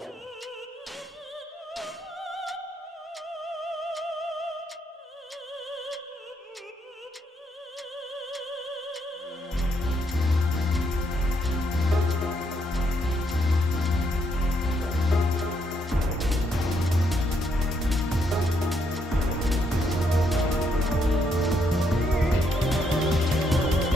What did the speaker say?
you